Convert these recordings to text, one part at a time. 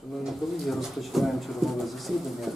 Шановні колеги, розпочинаємо чергове засідання.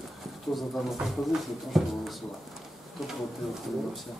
Хто за дану пропозицію, прошу голосувати. Хто проти утримався?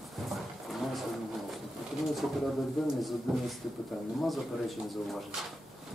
Пропонується порядок денний з 11 питань. Нема заперечень зауважень?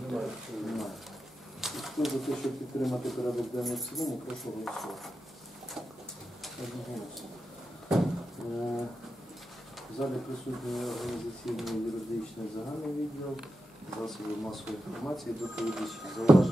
Немає. Немає. Хто за те, щоб підтримати порядок денний в цілому, прошу голосувати. Одноголосно. Е, В залі присутній організаційний юридичний загальний відділ, засобів масової інформації, доповідач. Зауважень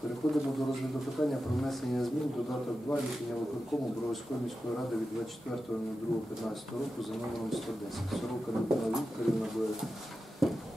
Переходимо до розгляду питання про внесення змін до даток 2 рішення виконкому Бровської міської ради від 24.02.15 року за номером 110. Сорока Людмила Вікторівна буде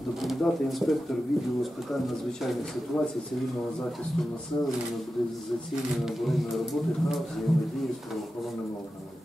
доповідати інспектор відділу з питань надзвичайних ситуацій цивільного захисту населення, мобілізаційної оборонної роботи та взаємодії з правоохоронними органами.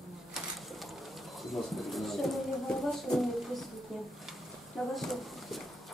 Будь ласка. Шановні голова, шановні присутні, на ваш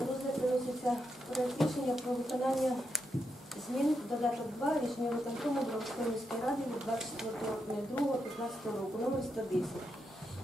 розгляд виноситься проект рішення про виконання змін в додаток 2 рішення виконкому Бровської міської ради від 24.02.15 року, номер 110.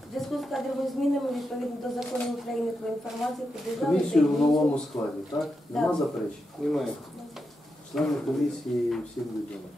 В зв'язку з кадровими змінами відповідно до закону України про інформацію про державну Комісію в новому складі, так? Нема Так. заперечень? Немає. Члени комісії всім відомо.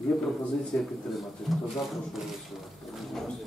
Є пропозиція підтримати. Хто за, прошу голосувати.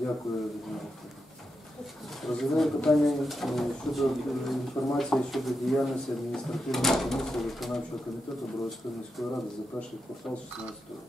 Дякую, Людмила. Розглядаємо питання е, щодо інформації щодо діяльності адміністративної комісії виконавчого комітету Боровської міської ради за перший квартал 16 року.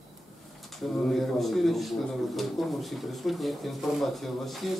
Шановний Ігор Васильович, виконкому, всі присутні. Інформація у вас є.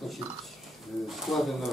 Значить, е, складено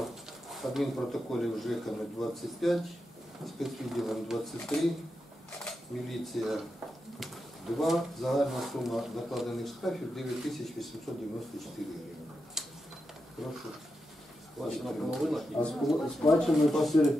адмінпротоколів ЖЕКа на 25, спецвідділом 23, міліція 2, загальна сума накладених штрафів 9894 гривень. Прошу. Половина. А сплачено 4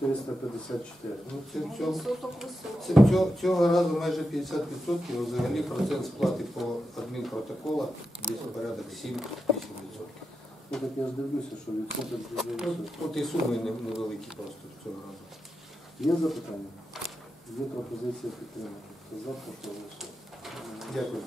454. Ну, це в цьому Соток високий. Це цього, цього разу майже 50%, а взагалі процент сплати по адмінпротоколах десь порядок 7-8%. Ну так я ж дивлюся, що відсоток Ну. Тут і суми не- невеликі просто цього разу. Є запитання? Є пропозиція підтримати. Хто за, прошу голосувати. Дякую.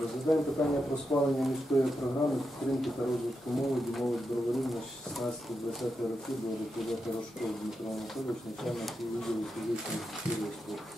Розглядаємо питання про схвалення міської програми підтримки та розвитку молоді, молодь броварів на 16-20 роки до доповідати Рожков Дмитро Анатолійович, начальник відділу фізичної культури спорту.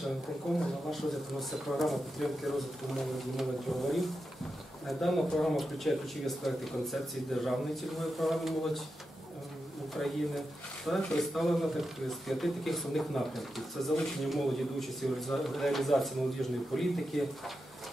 Член виконкому, на ваш розгляд вноситься програма підтримки розвитку молоді і молоді говорів. Дана програма включає ключові аспекти концепції державної цільової програми молодь України та представлена п'яти таких основних напрямків. Це залучення молоді до участі в реалізації молодіжної політики,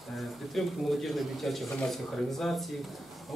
е, підтримки молодіжних дитячих громадських організацій,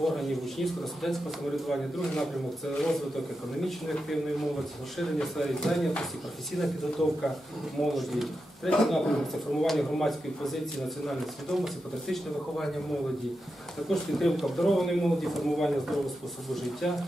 органів учнівського та студентського самоврядування. Другий напрямок це розвиток економічної активної молоді, розширення сфери зайнятості, професійна підготовка молоді. Третій напрямок це формування громадської позиції, національної свідомості, патріотичне виховання молоді, також підтримка обдарованої молоді, формування здорового способу життя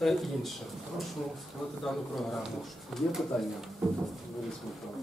та інше. Прошу схвалити дану програму. Є питання?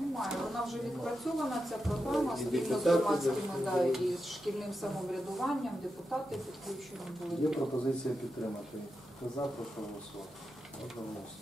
Немає, вона вже відпрацьована, ця програма спільно з громадськими да, і з шкільним самоврядуванням, депутати підключені Є пропозиція підтримати. Хто за, прошу голосувати.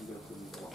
Дякую.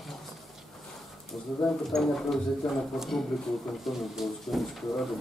Розглядаємо питання про взяття на клас-рубрику виконкому Бровської міської ради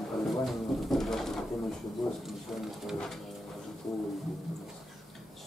Наталії Іванівни, доповідати виконуючи обов'язки відділу.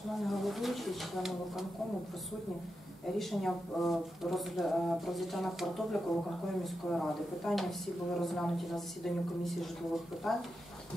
Шановні головуючі, члени виконкому присутні. Рішення е, про е, про взяття на квартобліку виконкому міської ради. Питання всі були розглянуті на засіданні комісії житлових питань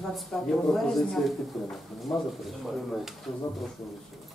25 Є березня. пропозиція підтримати. Нема заперечень? Немає. Хто за, прошу голосувати.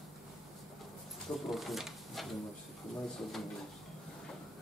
Хто проти? Утримався. Одноголосно.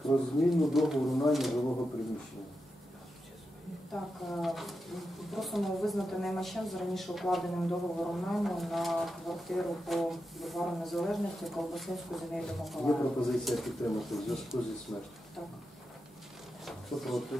Про зміну договору найму жилого приміщення. Так, е, просимо визнати наймачем з раніше укладеним договором найму на квартиру по Незалежності Колбасинську земельну Є Миколаївну. пропозиція підтримати в зв'язку зі смертю. Так. Хто проти?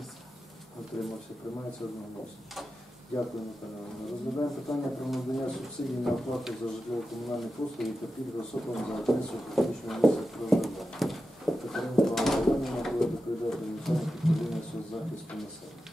Утримався. Приймається одноголосно. Дякую, Наталя. Іванівна. Розглядаємо питання про надання субсидій на оплату за житлово-комунальні послуги та пільги особам за адресою фактичного місця проживання. Катерина Іванівна буде доповідати начальник управління соцзахисту населення.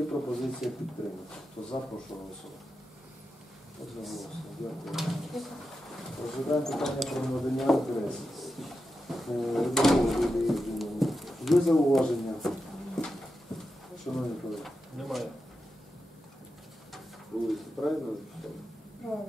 Є пропозиція підтримати. Хто за, прошу голосувати. Одноголосно. Дякую. Розглядаємо питання про надання адреси. Е. Є зауваження? Шановні колеги. Немає. Вулиці, правильно? Правильно.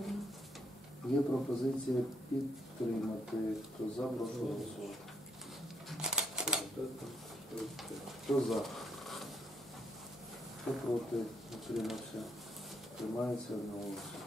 Є пропозиція підтримати. Хто за, прошу голосувати. Хто за? Хто проти? Утримався. Приймається одноголосно.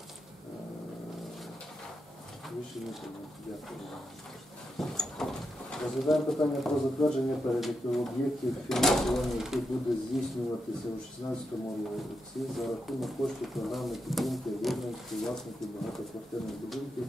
Розглядаємо питання про затвердження переліку об'єктів фінансування, які буде здійснюватися у 2016 році за рахунок коштів програми підтримки об'єднаних власників багатоквартирних будинків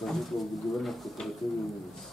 та житлово-будівельних кооперативів міст.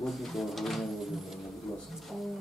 Лотникова Галина Володимирівна, будь ласка. Е,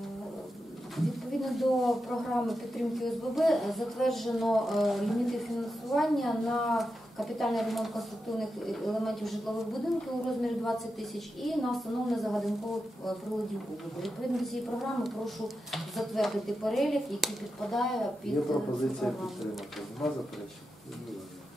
Відповідно до програми підтримки ОСББ затверджено е, ліміти фінансування на капітальний ремонт конструктивних елементів житлових будинків у розмірі 20 тисяч і на встановлення загадинкових е, приладів обліку. Відповідно до цієї програми прошу затвердити перелік, який підпадає під Є е, пропозиція підтримати. Нема заперечень?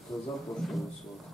Хто за, прошу голосувати.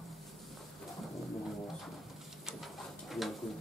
Одноголосно. Дякую.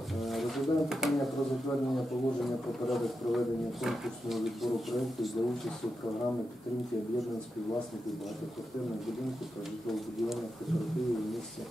Е, Розглядаємо питання про затвердження положення про порядок проведення конкурсного відбору проєктів для участі у програмі підтримки об'єднаних співвласників багатоквартирних будинків та житлово-будівельних кооперативів в місті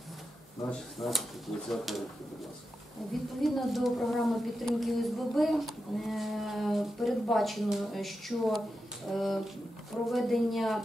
на 16-20 роки, будь ласка. Відповідно до програми підтримки ОСББ е, передбачено, що е, проведення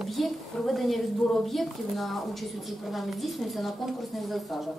об'єкт, проведення відбору об'єктів на участь у цій програмі здійснюється на конкурсних засадах.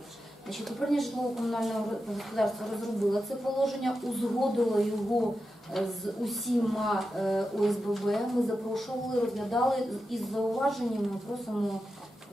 Значить, управління житлово-комунального господарства розробило це положення, узгодило його е, з усіма е, ОСББ. Ми запрошували, розглядали із зауваженнями. Просимо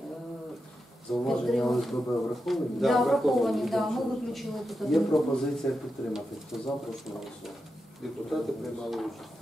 е, Зауваження ОСББ враховані? Да, Да, враховані, да. Ми виключили тут Є пропозиція підтримати. Хто за, прошу голосувати. Депутати приймали участь.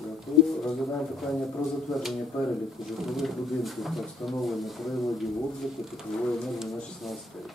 Дякую. Розглядаємо питання про затвердження переліку житлових будинків та встановлення приладів обліку теплової енергії на 16 рік.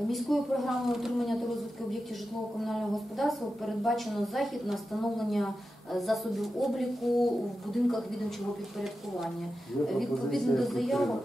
Міською програмою утримання та розвитку об'єктів житлово-комунального господарства передбачено захід на встановлення е, засобів обліку в будинках відомчого підпорядкування. Відповідно до заявок,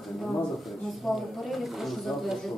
ми склали перелік, прошу затвердити.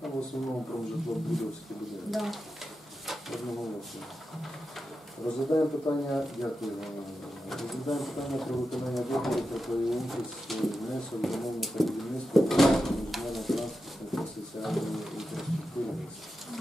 Там в основному про житлово-будівські будинки. Одноголосно. Розглядаємо питання, дякую, Розглядаємо питання про виконання договору про участь внесок замовника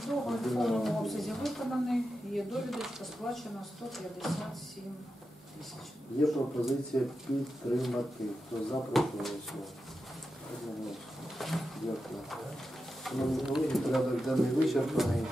Договір в повному обсязі виконаний, є довідочка, сплачено 157 тисяч. Є пропозиція підтримати. Хто за, прошу голосувати. Дякую. Колеги, порядок денний вичерпаний.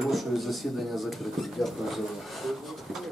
Оголошую засідання закритим. Дякую за увагу.